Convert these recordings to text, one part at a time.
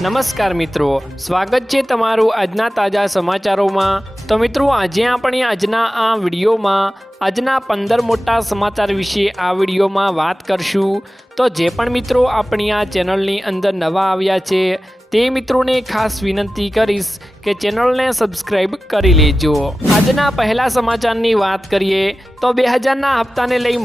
નમસ્કાર મિત્રો, સ્વાગત છે તમારું આજના તાજા સમાચારોમાં. તો મિત્રો, આજે આપણે આજના આ વિડીયોમાં, આજના પંદર મોટા સમાચાર વિશે આ વિડીયોમાં વાત કરશું. તો જે પણ મિત્રો આપણી આ ચેનલની અંદર નવા આવ્યા છે, તે મિત્રોને ખાસ વિનંતી કરીશ કે ચેનલને સબસ્ક્રાઈબ કરી લેજો. આજના પહેલા સમાચારની વાત કરીએ, તો બે હજારના હપ્તાને લઈ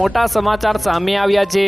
મોટા સમાચાર સામે આવ્યા છે.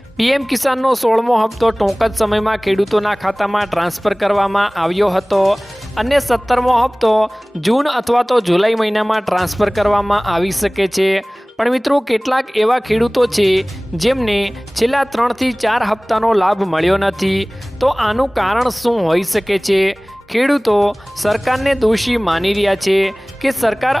પીએમ કિસાનનો સોળમો હપ્તો ટૂંક જ સમયમાં ખેડૂતોના ખાતામાં ટ્રાન્સફર કરવામાં આવ્યો હતો. અને સત્તરમો હપ્તો જૂન અથવા તો જુલાઈ મહિનામાં ટ્રાન્સફર કરવામાં આવી શકે છે. પણ મિત્રો, કેટલાક એવા ખેડૂતો છે જેમને છેલ્લા ત્રણથી ચાર હપ્તાનો લાભ મળ્યો નથી. તો આનું કારણ શું હોઈ શકે છે? ખેડૂતો સરકારને દોષી માની રહ્યા છે કે સરકાર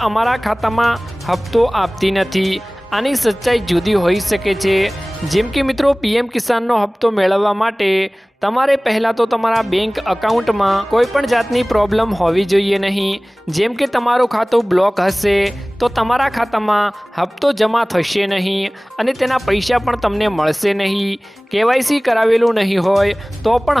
અમારા ખાતામાં હપ્તો આપતી નથી. આની સચ્ચાઈ જુદી હોઈ શકે છે. જેમ કે મિત્રો, પીએમ કિસાનનો હપ્તો મેળવવા માટે તમારે પહેલાં તો તમારા બેંક અકાઉન્ટમાં કોઈ પણ જાતની પ્રોબ્લેમ હોવી જોઈએ નહીં. જેમ કે તમારું ખાતું બ્લોક હશે, તો તમારા ખાતામાં હપ્તો જમા થશે નહીં અને તેના પૈસા પણ તમને મળશે નહીં. કેવાયસી કરાવેલું નહીં હોય, તો પણ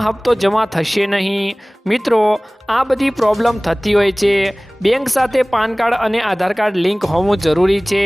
હપ્તો જમા થશે નહીં. મિત્રો, આ બધી પ્રોબ્લેમ થતી હોય છે. બેંક સાથે પાન કાર્ડ અને આધાર કાર્ડ લિંક હોવું જરૂરી છે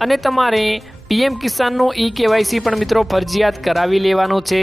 અને તમારે પીએમ કિસાનનું ઈ કેવાયસી પણ મિત્રો ફરજિયાત કરાવી લેવાનું છે.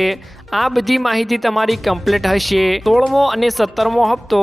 આ બધી માહિતી તમારી કમ્પ્લીટ હશે. સોળમો અને સત્તરમો હપ્તો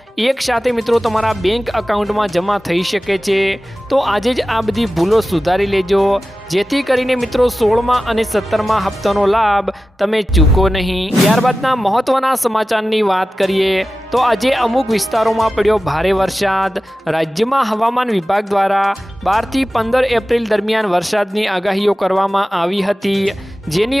એક સાથે મિત્રો તમારા બેંક અકાઉન્ટમાં જમા થઈ શકે છે. તો આજે જ આ બધી ભૂલો સુધારી લેજો. જેથી કરીને મિત્રો સોળમાં અને સત્તરમાં હપ્તાનો લાભ તમે ચૂકો નહીં. ત્યારબાદના મહત્વના સમાચારની વાત કરીએ, તો આજે અમુક વિસ્તારોમાં પડ્યો ભારે વરસાદ. રાજ્યમાં હવામાન વિભાગ દ્વારા બારથી પંદર એપ્રિલ દરમિયાન વરસાદની આગાહીઓ કરવામાં આવી હતી. જેની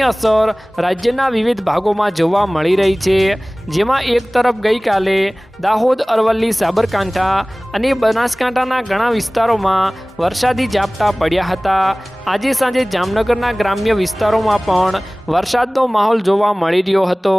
અસર રાજ્યના વિવિધ ભાગોમાં જોવા મળી રહી છે. જેમાં એક તરફ ગઈકાલે દાહોદ, અરવલ્લી, સાબરકાંઠા અને બનાસકાંઠાના ઘણા વિસ્તારોમાં વરસાદી ઝાપટા પડ્યા હતા. આજે સાંજે જામનગરના ગ્રામ્ય વિસ્તારોમાં પણ વરસાદનો માહોલ જોવા મળી રહ્યો હતો.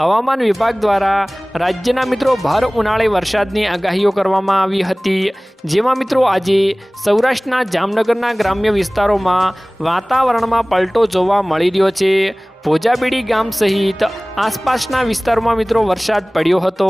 હવામાન વિભાગ દ્વારા રાજ્યના મિત્રો ભાર ઉનાળે વરસાદની આગાહીઓ કરવામાં આવી હતી. જેમાં મિત્રો આજે સૌરાષ્ટ્રના જામનગરના ગ્રામ્ય વિસ્તારોમાં વાતાવરણમાં પલટો જોવા મળી રહ્યો છે. ભોજાબીડી ગામ સહિત આસપાસના વિસ્તારોમાં મિત્રો વરસાદ પડ્યો હતો.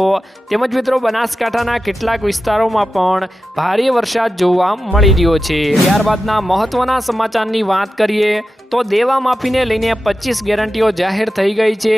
તેમજ મિત્રો બનાસકાંઠાના કેટલાક વિસ્તારોમાં પણ ભારે વરસાદ જોવા મળી રહ્યો છે. ત્યારબાદના મહત્વના સમાચારની વાત કરીએ તો દેવા માફીને લઈને પચીસ ગેરંટીઓ જાહેર થઈ ગઈ છે.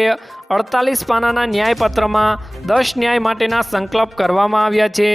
અડતાલીસ પાનાના ન્યાયપત્રમાં દસ ન્યાય માટેના સંકલ્પ કરવામાં આવ્યા છે.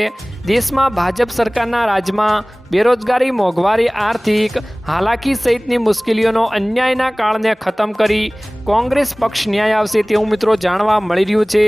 દેશમાં ભાજપ સરકારના રાજમાં બેરોજગારી, મોંઘવારી, આર્થિક હાલાકી સહિતની મુશ્કેલીઓનો અન્યાયના કાળને ખતમ કરી કોંગ્રેસ પક્ષ ન્યાય આવશે તેવું મિત્રો જાણવા મળી રહ્યું છે.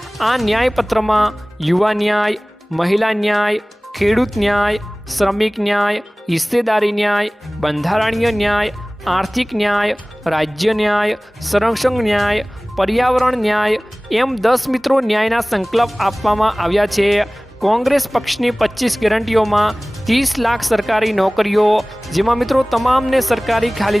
આ ન્યાયપત્રમાં યુવા ન્યાય, મહિલા ન્યાય, ખેડૂત ન્યાય, શ્રમિક ન્યાય, હિસ્સેદારી ન્યાય, બંધારણીય ન્યાય, આર્થિક ન્યાય, રાજ્ય ન્યાય, સંરક્ષણ ન્યાય પર્યાવરણ ન્યાય એમ દસ મિત્રો ન્યાયના સંકલ્પ આપવામાં આવ્યા છે. કોંગ્રેસ પક્ષની પચીસ ગેરંટીઓમાં ત્રીસ લાખ સરકારી નોકરીઓ, જેમાં મિત્રો તમામને સરકારી ખાલી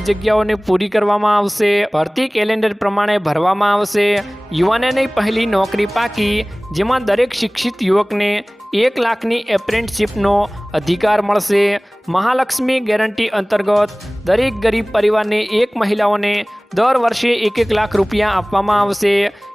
જગ્યાઓને પૂરી કરવામાં આવશે. ભરતી કેલેન્ડર પ્રમાણે ભરવામાં આવશે. યુવાનેને પહેલી નોકરી પાકી, જેમાં દરેક શિક્ષિત યુવકને એક લાખની એપ્રેન્ટશીપનો અધિકાર મળશે. મહાલક્ષ્મી ગેરંટી અંતર્ગત દરેક ગરીબ પરિવારને એક મહિલાઓને દર વર્ષે એક એક લાખ રૂપિયા આપવામાં આવશે.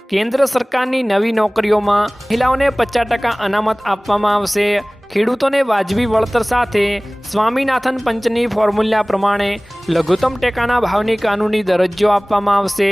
કેન્દ્ર સરકારની નવી નોકરીઓમાં મહિલાઓને પચાસ ટકા અનામત આપવામાં આવશે. ખેડૂતોને વાજબી વળતર સાથે સ્વામીનાથન પંચની ફોર્મ્યુલા પ્રમાણે લઘુત્તમ ટેકાના ભાવની કાનૂની દરજ્જો આપવામાં આવશે.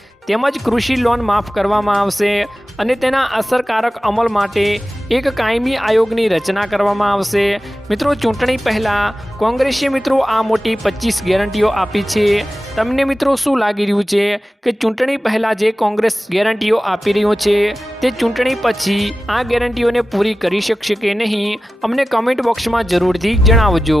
તેમજ કૃષિ લોન માફ કરવામાં આવશે અને તેના અસરકારક અમલ માટે એક કાયમી આયોગની રચના કરવામાં આવશે. મિત્રો, ચૂંટણી પહેલાં કોંગ્રેસે મિત્રો આ મોટી પચીસ ગેરંટીઓ આપી છે. તમને મિત્રો શું લાગી રહ્યું છે કે ચૂંટણી પહેલાં જે કોંગ્રેસ ગેરંટીઓ આપી રહ્યું છે તે ચૂંટણી પછી આ ગેરંટીઓને પૂરી કરી શકશે કે નહીં? અમને કમેન્ટ બોક્સમાં જરૂરથી જણાવજો.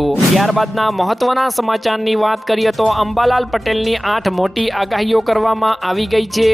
ત્યારબાદના મહત્વના સમાચારની વાત કરીએ તો અંબાલાલ પટેલની આઠ મોટી આગાહીઓ કરવામાં આવી ગઈ છે.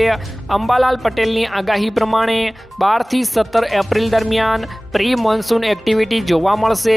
અંબાલાલ પટેલની આગાહી પ્રમાણે બારથી સત્તર એપ્રિલ દરમિયાન પ્રી મોન્સૂન એક્ટિવિટી જોવા મળશે.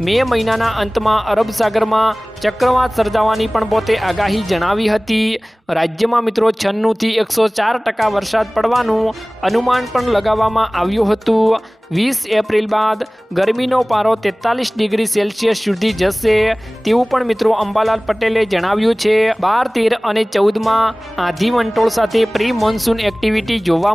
મે મહિનાના અંતમાં અરબ સાગરમાં ચક્રવાત સર્જાવાની પણ પોતે આગાહી જણાવી હતી. રાજ્યમાં મિત્રો છન્નુંથી એકસો ચાર ટકા વરસાદ પડવાનું અનુમાન પણ લગાવવામાં આવ્યું હતું. વીસ એપ્રિલ બાદ ગરમીનો પારો તેતાલીસ ડિગ્રી સેલ્સિયસ સુધી જશે. તેવું પણ મિત્રો અંબાલાલ પટેલે જણાવ્યું છે. બાર, તેર અને ચૌદમાં આધી વંટોળ સાથે પ્રી મોન્સૂન એક્ટિવિટી જોવા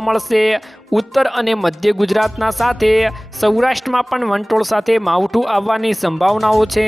મળશે. ઉત્તર અને મધ્ય ગુજરાતના સાથે સૌરાષ્ટ્રમાં પણ વંટોળ સાથે માવઠું આવવાની સંભાવનાઓ છે.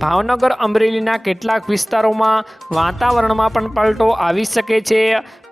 ભાવનગર, અમરેલીના કેટલાક વિસ્તારોમાં વાતાવરણમાં પણ પલટો આવી શકે છે.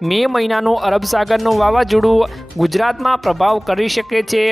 મે મહિનાનું અરબસાગરનું વાવાઝોડું ગુજરાતમાં પ્રભાવ કરી શકે છે.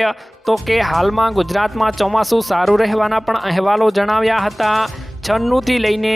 તો કે હાલમાં ગુજરાતમાં ચોમાસું સારું રહેવાના પણ અહેવાલો જણાવ્યા હતા. છન્નુંથી લઈને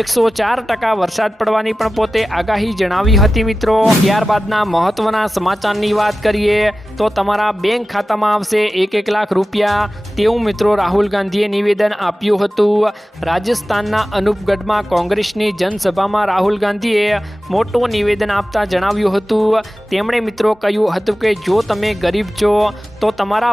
એકસો ચાર ટકા વરસાદ પડવાની પણ પોતે આગાહી જણાવી હતી મિત્રો. ત્યારબાદના મહત્વના સમાચારની વાત કરીએ તો તમારા બેંક ખાતામાં આવશે એક એક લાખ રૂપિયા. તેવું મિત્રો રાહુલ ગાંધીએ નિવેદન આપ્યું હતું. રાજસ્થાનના અનુપગઢમાં કોંગ્રેસની જનસભામાં રાહુલ ગાંધીએ મોટું નિવેદન આપતા જણાવ્યું હતું. તેમણે મિત્રો કહ્યું હતું કે જો તમે ગરીબ છો તો તમારા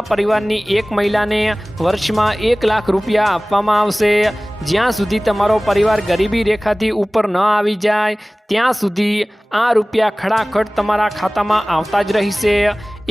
પરિવારની એક મહિલાને વર્ષમાં એક લાખ રૂપિયા આપવામાં આવશે. જ્યાં સુધી તમારો પરિવાર ગરીબી રેખાથી ઉપર ન આવી જાય ત્યાં સુધી આ રૂપિયા ખડાખડ તમારા ખાતામાં આવતા જ રહેશે.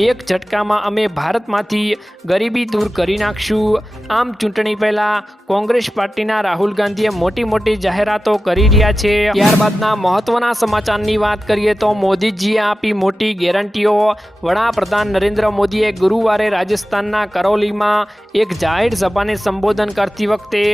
એક ઝટકામાં અમે ભારતમાંથી ગરીબી દૂર કરી નાખશું. આમ ચૂંટણી પહેલાં કોંગ્રેસ પાર્ટીના રાહુલ ગાંધીએ મોટી મોટી જાહેરાતો કરી રહ્યા છે. ત્યારબાદના મહત્વના સમાચારની વાત કરીએ તો મોદીજીએ આપી મોટી ગેરંટીઓ. વડાપ્રધાન નરેન્દ્ર મોદીએ ગુરુવારે રાજસ્થાનના કરૌલીમાં એક જાહેર સભાને સંબોધન કરતી વખતે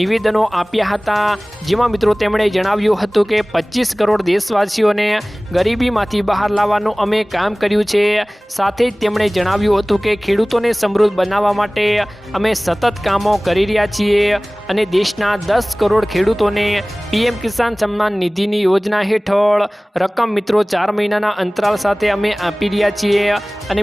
નિવેદનો આપ્યા હતા. જેમાં મિત્રો તેમણે જણાવ્યું હતું કે પચીસ કરોડ દેશવાસીઓને ગરીબીમાંથી બહાર લાવવાનું અમે કામ કર્યું છે. સાથે જ તેમણે જણાવ્યું હતું કે ખેડૂતોને સમૃદ્ધ બનાવવા માટે અમે સતત કામો કરી રહ્યા છીએ અને દેશના દસ કરોડ ખેડૂતોને પીએમ કિસાન સન્માન નિધિની યોજના હેઠળ રકમ મિત્રો ચાર મહિનાના અંતરાલ સાથે અમે આપી રહ્યા છીએ. અને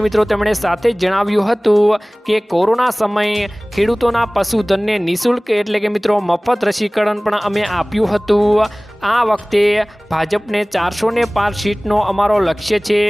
મિત્રો તેમણે સાથે જણાવ્યું હતું કે કોરોના સમયે ખેડૂતોના પશુધનને નિઃશુલ્ક એટલે કે મિત્રો મફત રસીકરણ પણ અમે આપ્યું હતું. આ વખતે ભાજપને ચારસો ને પાંચ સીટનો અમારો લક્ષ્ય છે.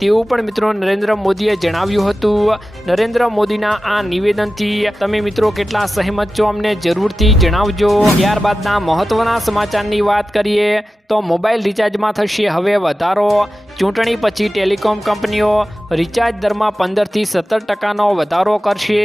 તેવું પણ મિત્રો નરેન્દ્ર મોદીએ જણાવ્યું હતું. નરેન્દ્ર મોદીના આ નિવેદનથી તમે મિત્રો કેટલા સહેમત છો અમને જરૂરથી જણાવજો. ત્યારબાદના મહત્વના સમાચારની વાત કરીએ તો મોબાઈલ રિચાર્જમાં થશે હવે વધારો. ચૂંટણી પછી ટેલિકોમ કંપનીઓ રિચાર્જ દરમાં પંદરથી સત્તર ટકાનો વધારો કરશે.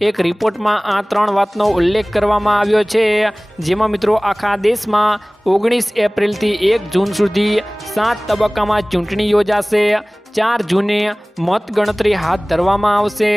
એક રિપોર્ટમાં આ ત્રણ વાતનો ઉલ્લેખ કરવામાં આવ્યો છે. જેમાં મિત્રો આખા દેશમાં ઓગણીસ એપ્રિલથી એક જૂન સુધી સાત તબક્કામાં ચૂંટણી યોજાશે. ચાર જૂને મતગણતરી હાથ ધરવામાં આવશે.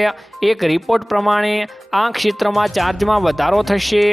એક રિપોર્ટ પ્રમાણે આ ક્ષેત્રમાં ચાર્જમાં વધારો થશે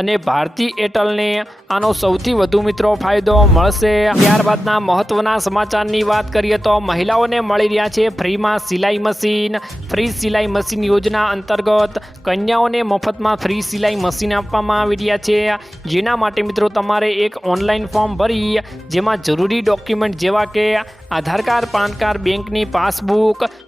અને ભારતી એરટેલને આનો સૌથી વધુ મિત્રો ફાયદો મળશે. ત્યારબાદના મહત્વના સમાચારની વાત કરીએ તો મહિલાઓને મળી રહ્યા છે ફ્રીમાં સિલાઈ મશીન. ફ્રી સિલાઈ મશીન યોજના અંતર્ગત કન્યાઓને મફતમાં ફ્રી સિલાઈ મશીન આપવામાં આવી રહ્યા છે. જેના માટે મિત્રો તમારે એક ઓનલાઈન ફોર્મ ભરી, જેમાં જરૂરી ડોક્યુમેન્ટ જેવા કે આધાર કાર્ડ, પાન કાર્ડ, બેંકની પાસબુક,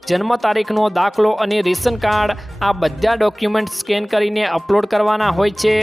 જન્મ તારીખનો દાખલો અને રેશન કાર્ડ આ બધા ડોક્યુમેન્ટ સ્કેન કરીને અપલોડ કરવાના હોય છે.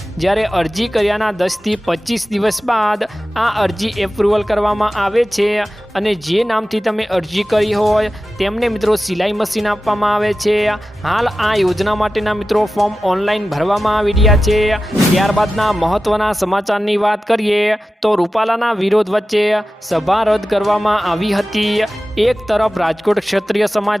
જ્યારે અરજી કર્યાના દસથી પચીસ દિવસ બાદ આ અરજી એપ્રુવલ કરવામાં આવે છે. અને જે નામથી તમે અરજી કરી હોય, તેમને મિત્રો સિલાઈ મશીન આપવામાં આવે છે. હાલ આ યોજના માટેના મિત્રો ફોર્મ ઓનલાઈન ભરવામાં આવી રહ્યા છે. ત્યારબાદના મહત્વના સમાચારની વાત કરીએ, તો રૂપાલાના વિરોધ વચ્ચે સભા રદ કરવામાં આવી હતી. એક તરફ રાજકોટ ક્ષત્રિય સમાજ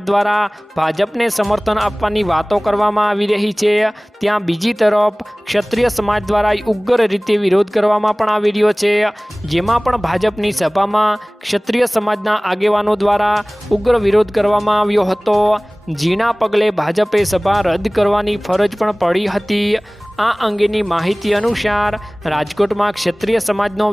દ્વારા ભાજપને સમર્થન આપવાની વાતો કરવામાં આવી રહી છે. ત્યાં બીજી તરફ ક્ષત્રિય સમાજ દ્વારા ઉગ્ર રીતે વિરોધ કરવામાં પણ આવી રહ્યો છે. જેમાં પણ ભાજપની સભામાં ક્ષત્રિય સમાજના આગેવાનો દ્વારા ઉગ્ર વિરોધ કરવામાં આવ્યો હતો. જેના પગલે ભાજપે સભા રદ કરવાની ફરજ પણ પડી હતી. આ અંગેની માહિતી અનુસાર રાજકોટમાં ક્ષત્રિય સમાજનો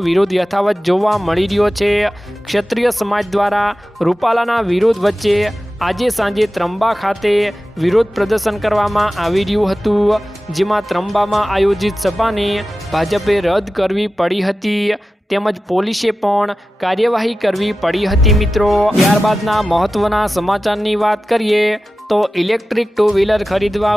વિરોધ યથાવત જોવા મળી રહ્યો છે. ક્ષત્રિય સમાજ દ્વારા રૂપાલાના વિરોધ વચ્ચે આજે સાંજે ત્રંબા ખાતે વિરોધ પ્રદર્શન કરવામાં આવી રહ્યું હતું. જેમાં ત્રંબામાં આયોજિત સભાને ભાજપે રદ કરવી પડી હતી. તેમજ પોલીસે પણ કાર્યવાહી કરવી પડી હતી મિત્રો. ત્યારબાદના મહત્વના સમાચારની વાત કરીએ તો ઇલેક્ટ્રિક ટુ વ્હીલર ખરીદવા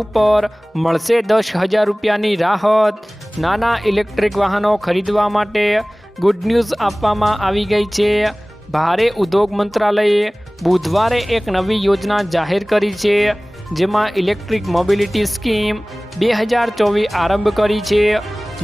ઉપર મળશે દસ હજાર રૂપિયાની રાહત. નાના ઇલેક્ટ્રિક વાહનો ખરીદવા માટે ગુડ ન્યૂઝ આપવામાં આવી ગઈ છે. ભારે ઉદ્યોગ મંત્રાલયે બુધવારે એક નવી યોજના જાહેર કરી છે, જેમાં ઇલેક્ટ્રિક મોબિલિટી સ્કીમ બે હજાર ચોવીસ આરંભ કરી છે.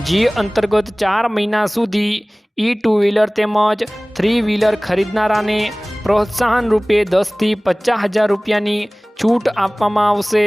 જે અંતર્ગત ચાર મહિના સુધી ઈ ટુ વ્હીલર તેમજ થ્રી વ્હીલર ખરીદનારાને પ્રોત્સાહન રૂપે દસથી પચાસ હજાર રૂપિયાની છૂટ આપવામાં આવશે.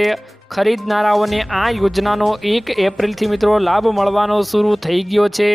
ખરીદનારાઓને આ યોજનાનો એક એપ્રિલથી મિત્રો લાભ મળવાનો શરૂ થઈ ગયો છે.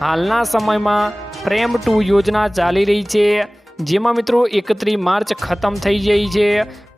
હાલના સમયમાં ફ્રેમ ટુ યોજના ચાલી રહી છે. જેમાં મિત્રો એકત્રીસ માર્ચ ખતમ થઈ જાય છે.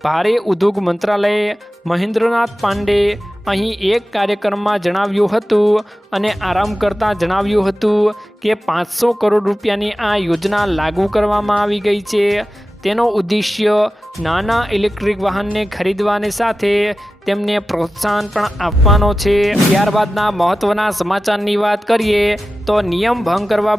ભારે ઉદ્યોગ મંત્રાલયે મહેન્દ્રનાથ પાંડે અહીં એક કાર્યક્રમમાં જણાવ્યું હતું અને આરામ કરતાં જણાવ્યું હતું કે પાંચસો કરોડ રૂપિયાની આ યોજના લાગુ કરવામાં આવી ગઈ છે. તેનો ઉદ્દેશ્ય નાના ઇલેક્ટ્રિક વાહનને ખરીદવાની સાથે તેમને પ્રોત્સાહન પણ આપવાનો છે. ત્યારબાદના મહત્ત્વના સમાચારની વાત કરીએ તો નિયમ ભંગ કરવા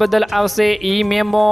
બદલ આવશે. ઈ મેમો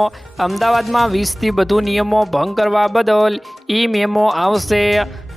અમદાવાદમાં વીસથી વધુ નિયમો ભંગ કરવા બદલ ઈ મેમો આવશે.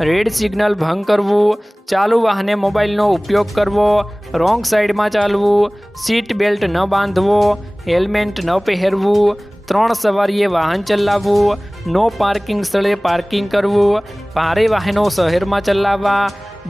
રેડ સિગ્નલ ભંગ કરવું, ચાલુ વાહને મોબાઈલનો ઉપયોગ કરવો, રોંગ સાઈડમાં ચાલવું, સીટ બેલ્ટ ન બાંધવો, હેલ્મેટ ન પહેરવું, ત્રણ સવારીએ વાહન ચલાવવું, નો પાર્કિંગ સ્થળે પાર્કિંગ કરવું, ભારે વાહનો શહેરમાં ચલાવવા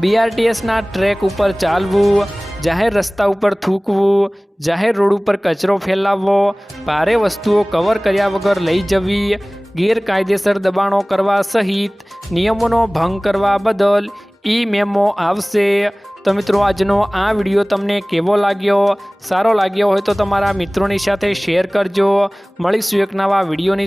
બીઆરટીએસના ટ્રેક ઉપર ચાલવું જાહેર રસ્તા ઉપર થૂકવું, જાહેર રોડ ઉપર કચરો ફેલાવવો, ભારે વસ્તુઓ કવર કર્યા વગર લઈ જવી, ગેરકાયદેસર દબાણો કરવા સહિત નિયમોનો ભંગ કરવા બદલ ઈ મેમો આવશે. તો મિત્રો, આજનો આ વીડિયો તમને કેવો લાગ્યો? સારો લાગ્યો હોય તો તમારા મિત્રોની સાથે શેર કરજો. મળીશું એક નવા વિડીયોની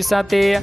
સાથે.